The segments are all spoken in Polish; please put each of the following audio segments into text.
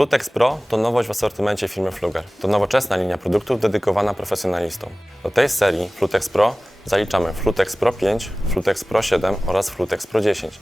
Flutex Pro to nowość w asortymencie firmy Fluger. To nowoczesna linia produktów dedykowana profesjonalistom. Do tej serii Flutex Pro zaliczamy Flutex Pro 5, Flutex Pro 7 oraz Flutex Pro 10.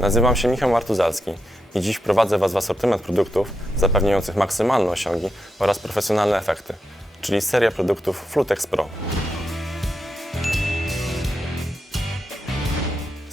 Nazywam się Michał Martuzalski i dziś wprowadzę Was w asortyment produktów zapewniających maksymalne osiągi oraz profesjonalne efekty, czyli seria produktów Flutex Pro.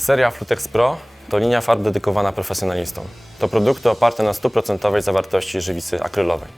Seria Flutex Pro to linia farb dedykowana profesjonalistom. To produkty oparte na 100% zawartości żywicy akrylowej.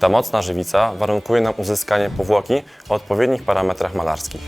Ta mocna żywica warunkuje nam uzyskanie powłoki o odpowiednich parametrach malarskich.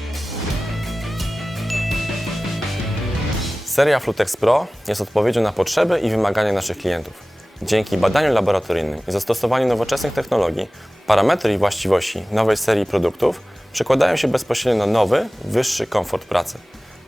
Seria Flutex Pro jest odpowiedzią na potrzeby i wymagania naszych klientów. Dzięki badaniom laboratoryjnym i zastosowaniu nowoczesnych technologii, parametry i właściwości nowej serii produktów przekładają się bezpośrednio na nowy, wyższy komfort pracy.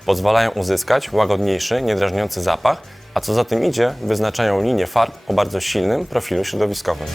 Pozwalają uzyskać łagodniejszy, niedrażniący zapach, a co za tym idzie, wyznaczają linię farb o bardzo silnym profilu środowiskowym.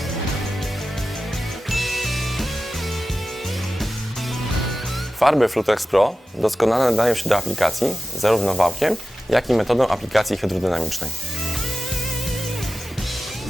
Farby Flutex Pro doskonale nadają się do aplikacji zarówno wałkiem, jak i metodą aplikacji hydrodynamicznej.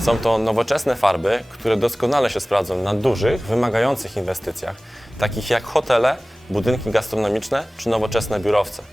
Są to nowoczesne farby, które doskonale się sprawdzą na dużych, wymagających inwestycjach, takich jak hotele, budynki gastronomiczne czy nowoczesne biurowce.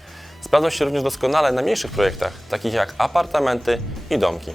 Sprawdzą się również doskonale na mniejszych projektach, takich jak apartamenty i domki.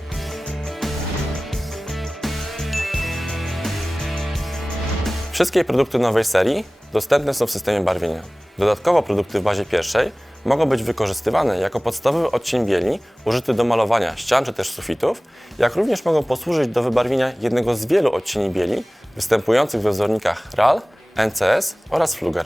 Wszystkie produkty nowej serii dostępne są w systemie barwienia. Dodatkowo produkty w bazie pierwszej mogą być wykorzystywane jako podstawowy odcień bieli użyty do malowania ścian czy też sufitów, jak również mogą posłużyć do wybarwienia jednego z wielu odcieni bieli występujących we wzornikach RAL, NCS oraz Fluger.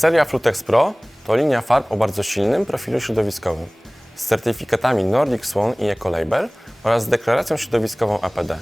Seria Flutex Pro to linia farb o bardzo silnym profilu środowiskowym z certyfikatami Nordic Swan i Ecolabel oraz z deklaracją środowiskową APD.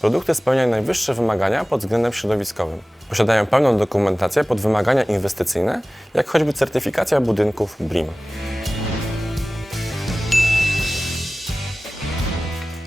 Produkty spełniają najwyższe wymagania pod względem środowiskowym. Posiadają pełną dokumentację pod wymagania inwestycyjne, jak choćby certyfikacja budynków BRIM.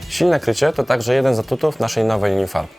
Silne krycie to także jeden z atutów naszej nowej linii farb.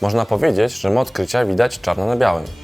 Można powiedzieć, że moc krycia widać czarno na białym.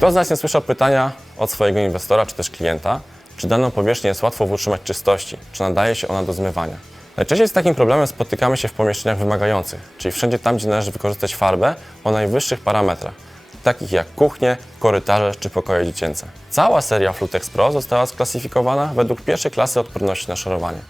Kto z nas nie słyszał pytania od swojego inwestora czy też klienta, czy daną powierzchnię jest łatwo w utrzymać czystości, czy nadaje się ona do zmywania? Najczęściej z takim problemem spotykamy się w pomieszczeniach wymagających, czyli wszędzie tam, gdzie należy wykorzystać farbę o najwyższych parametrach, takich jak kuchnie, korytarze czy pokoje dziecięce. Cała seria Flutex Pro została sklasyfikowana według pierwszej klasy odporności na szorowanie.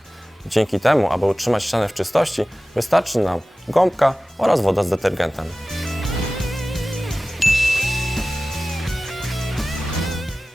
Dzięki temu, aby utrzymać ścianę w czystości, wystarczy nam gąbka oraz woda z detergentem.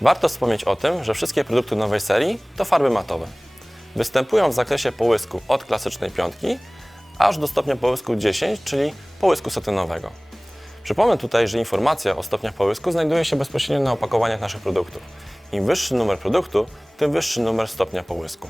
Warto wspomnieć o tym, że wszystkie produkty nowej serii to farby matowe. Występują w zakresie połysku od klasycznej piątki aż do stopnia połysku 10, czyli połysku satynowego. Przypomnę tutaj, że informacja o stopniach połysku znajduje się bezpośrednio na opakowaniach naszych produktów. Im wyższy numer produktu, tym wyższy numer stopnia połysku.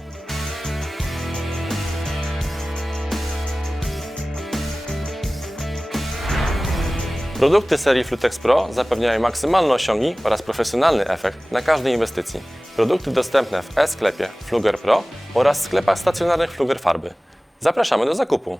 Produkty serii Flutex Pro zapewniają maksymalne osiągi oraz profesjonalny efekt na każdej inwestycji. Produkty dostępne w e-sklepie Fluger Pro oraz sklepach stacjonarnych Fluger Farby. Zapraszamy do zakupu.